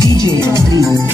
DJ Rodrigo.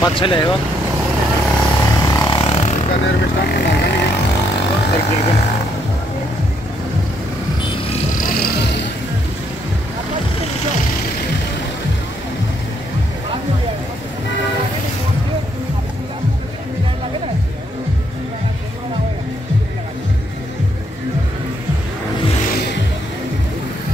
मच्छल है वो